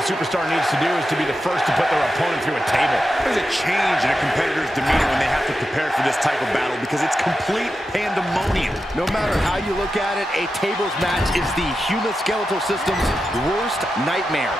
any superstar needs to do is to be the first to put their opponent through a table. There's a change in a competitor's demeanor when they have to prepare for this type of battle because it's complete pandemonium. No matter how you look at it, a tables match is the human skeletal system's worst nightmare.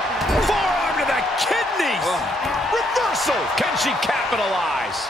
Forearm to the kidneys! Ugh. Reversal! Can she capitalize?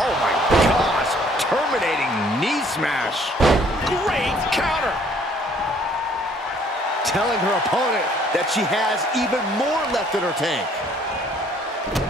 Oh my gosh, terminating knee smash. Great counter! Telling her opponent that she has even more left in her tank.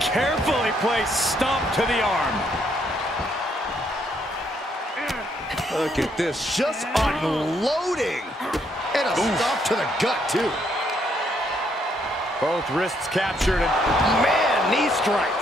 Carefully placed stomp to the arm. Look at this, just unloading. And a stomp to the gut, too. Both wrists captured and Man, knee strike.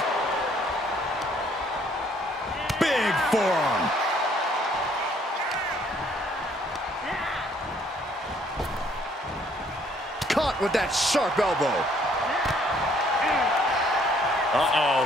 big forearm. Caught with that sharp elbow. Uh-oh.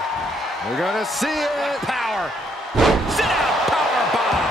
We're gonna see it. Power. Sit out power bomb.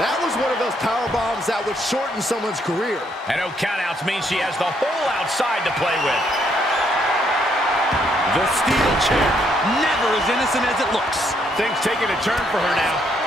That was one of those power bombs that would shorten someone's career. And no countouts means she has the whole outside to play with. The steel chair, never as innocent as it looks. Things taking a turn for her now.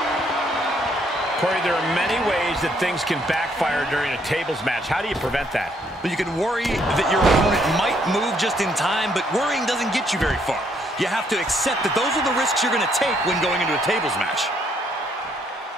Corey, there are many ways that things can backfire during a tables match. How do you prevent that? But you can worry that your opponent might move just in time, but worrying doesn't get you very far. You have to accept that those are the risks you're going to take when going into a tables match.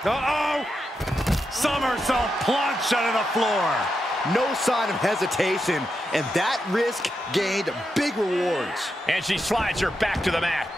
Uh-oh! Somersault plunge onto the floor. No sign of hesitation, and that risk gained big rewards. And she slides her back to the mat.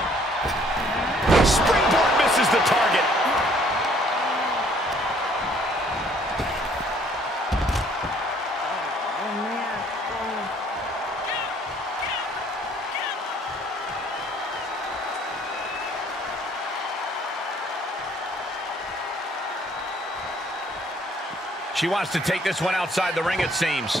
She wants to take this one outside the ring, it seems. Able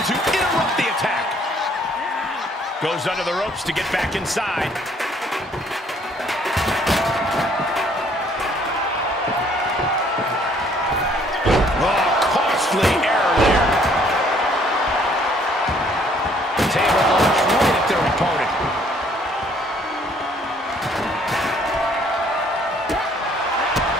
to interrupt the attack. Goes under the ropes to get back inside.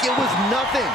Like it was nothing.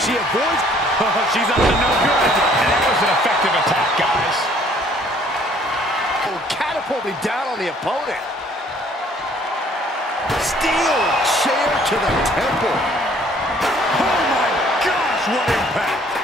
She avoids Oh, she's up to no good. And that was an effective attack, guys. oh, catapulting down on the opponent. Steel chair to the temple. Oh my gosh, what impact.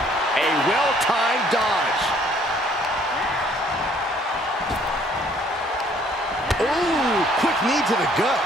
Ooh, quick knee to the gut.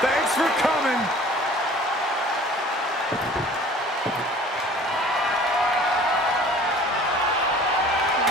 Thanks for coming.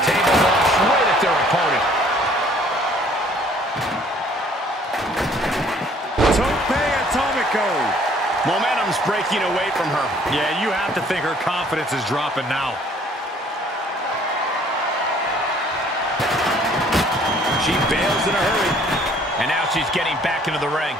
Table launch right at their opponent. Tope Atomico. Momentum's breaking away from her. Yeah, you have to think her confidence is dropping now. She bails in a hurry. And now she's getting back into the ring.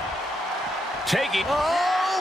Taking... Oh!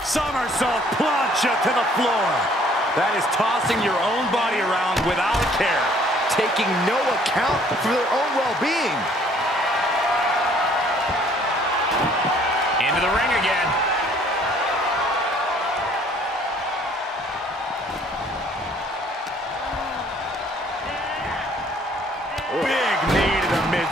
Somersault plancha to the floor. That is tossing your own body around without a care. Taking no account for their own well-being. Into the ring again.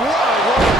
What a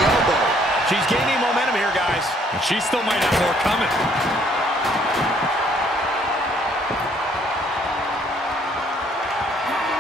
elbow. She's gaining momentum here, guys. And she still might have more coming.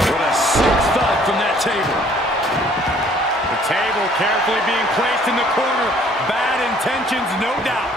What a sick thud from that table. The table carefully being placed in the corner. Bad intentions, no doubt.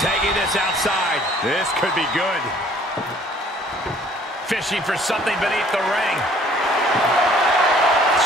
Taking this outside. This could be good. Fishing for something beneath the ring.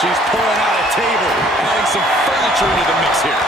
She's pulling out a table, adding some furniture into the mix here.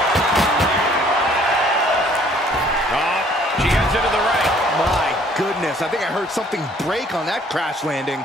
Oh, she heads into the ring. My goodness, I think I heard something break on that crash landing.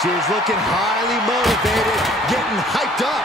She is looking highly motivated, getting hyped up.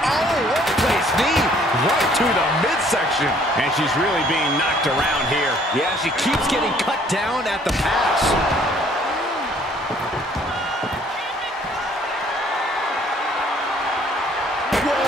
Oh, what a place knee right to the midsection. And she's really being knocked around here. Yeah, she keeps getting cut down at the pass. Whoa!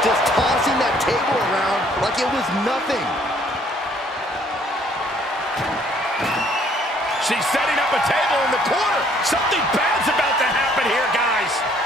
Just tossing that table around like it was nothing. She's setting up a table in the corner. Something bad's about to happen here, guys.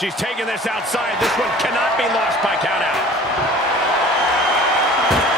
She's taking this outside. This one cannot be lost by countout.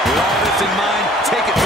With all this in mind, take it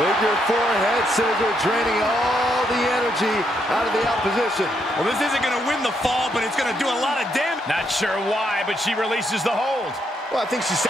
Figure four head scissor draining all the energy out of the opposition. Well, this isn't going to win the fall, but it's going to do a lot of damage. Not sure why, but she releases the hold. Well, I think she's...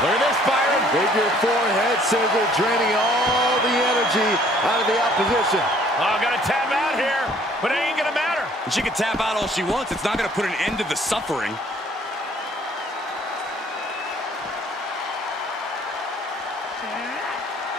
Look at this, Byron. Figure four head scissor draining all the energy out of the opposition. Oh, got to tap out here, but it ain't gonna matter. She can tap out all she wants. It's not going to put an end to the suffering.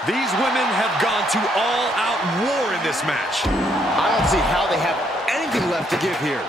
These women have gone to all-out war in this match. I don't see how they have anything left to give here.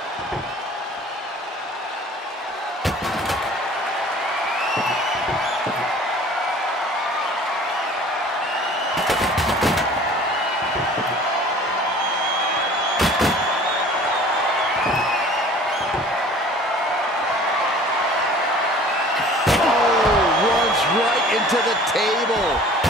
Oh, runs right into the table.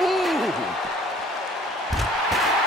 Ooh.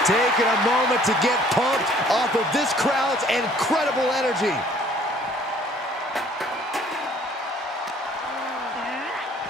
Taking a moment to get pumped off of this crowd's incredible energy.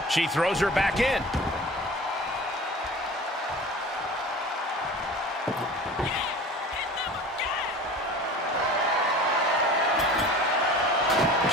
She throws her back in.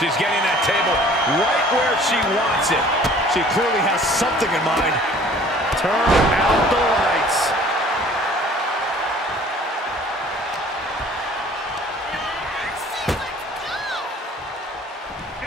She's getting that table right where she wants it. She clearly has something in mind. Turn out the lights.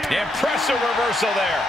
Impressive reversal there.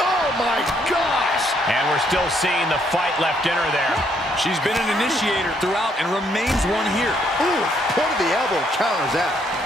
Oh my gosh! And we're still seeing the fight left in her there. She's been an initiator throughout and remains one here. Ooh, point of the elbow counters that.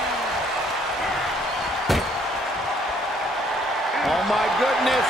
Oh, my goodness.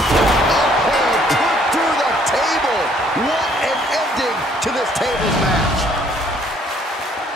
Oh, put through the table. What an ending to this tables match.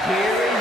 Here